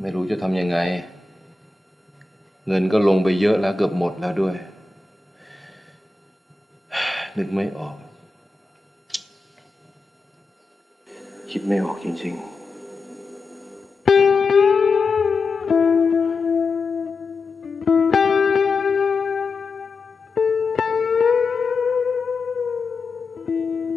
ไม่รู้จะทำยังไง เงินก็ลงไปเยอะแล้วเกือบหมดแล้วด้วย นึกไม่ออก คิดไม่ออกจริง ๆ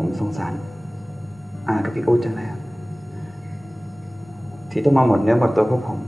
ผมสงสารอากับพี่อู๊ดจังเลยครับที่ต้องมาหมดเนื้อหมดตัวพวกผม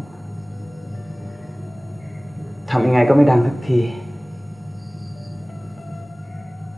ทำยังไงก็ไม่ดังสักที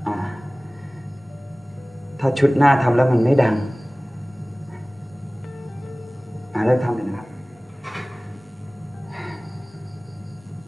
อาถ้าชุดหน้าทำแล้วมันไม่ดังอาเลิกทำเลยนะครับ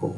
ผม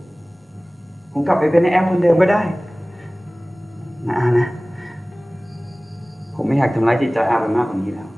ผมกลับไปเป็นไอแอมคนเดิมก็ได้ ผมไม่อยากทำร้ายจิตใจอาไปมากกว่านี้แล้ว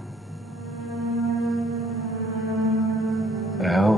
แล้ว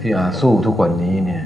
ที่อาสู้ทุกวันนี้เนี่ย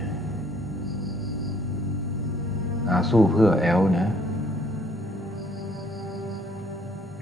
อาสู้เพื่อแอลนะ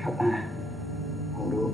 ครับอาผมรู้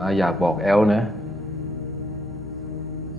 อาอยากบอกแอลนะ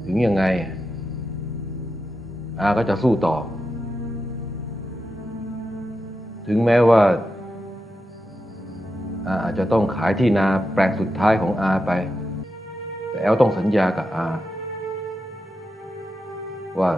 ถึงยังไงอาก็จะสู้ต่อ ถึงแม้ว่าอาอาจจะต้องขายที่นาแปลงสุดท้ายของอาไป แต่แอลต้องสัญญากับอา ว่า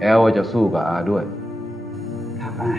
แอลจะสู้กับอาด้วย ครับอา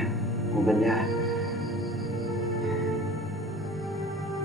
ผมสัญญา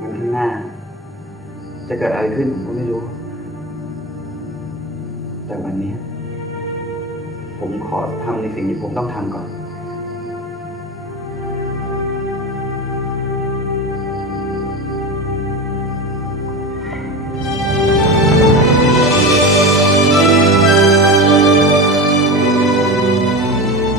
วันข้างหน้า จะเกิดอะไรขึ้นผมก็ไม่รู้ แต่วันนี้ ผมขอทำในสิ่งที่ผมต้องทำก่อน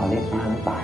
อเรียกอาว่าป่า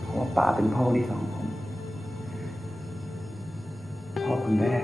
เพราะว่าป่าเป็นพ่อที่สองผมพ่อคนแรก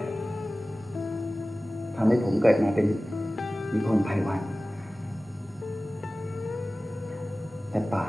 ทำให้ผมเกิดมาเป็นมีคนไพวัน แต่ป๋า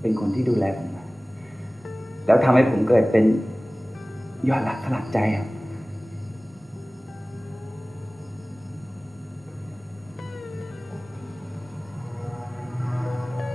เป็นคนที่ดูแลผมแล้วทำให้ผมเกิดเป็นยอดรักสลักใจครับ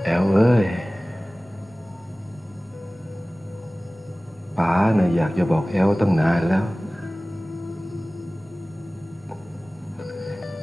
แอลเอ้ยป๋าเน่ะอยากจะบอกแอลตั้งนานแล้ว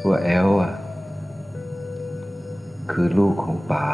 ว่าแอลอะ คือลูกของป๋า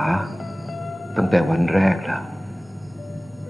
ตั้งแต่วันแรกแล้ว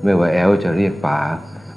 ไม่ว่าแอลจะเรียกป๋า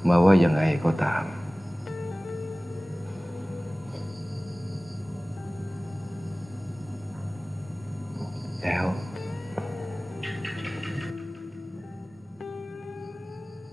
มาว่ายังไงก็ตาม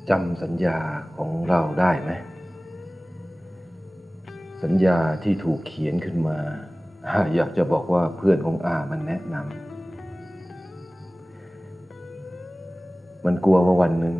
จำสัญญาของเราได้ไหม สัญญาที่ถูกเขียนขึ้นมา อยากจะบอกว่าเพื่อนของอามันแนะนำมันกลัวว่าวันหนึ่ง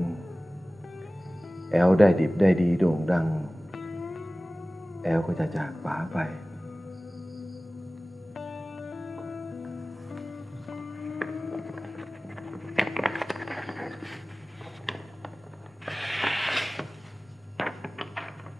แอลได้ดิบได้ดีโด่งดัง แอลก็จะจากป๋าไป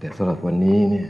แต่สำหรับวันนี้เนี่ย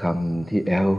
คำที่แอล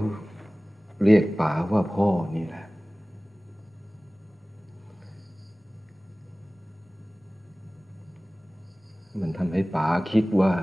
เรียกป๋าว่าพ่อนี่แหละ มันทำให้ป๋าคิดว่า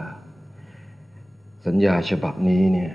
สัญญาฉบับนี้เนี่ย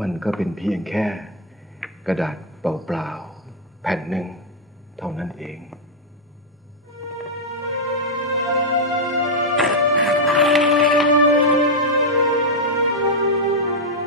มันก็เป็นเพียงแค่กระดาษเปล่าๆ แผ่นหนึ่งเท่านั้นเอง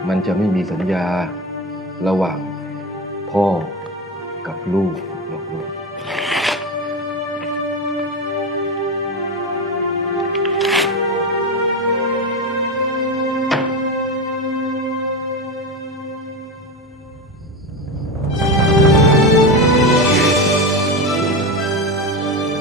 มันจะไม่มีสัญญาระหว่างพ่อกับลูกหรอกลูก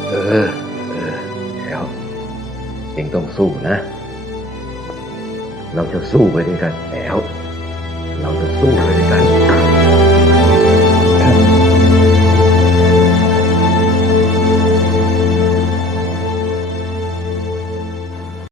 เออ เออ แล้วเองต้องสู้นะ เราจะสู้ไปด้วยกันแอลเราจะสู้ไป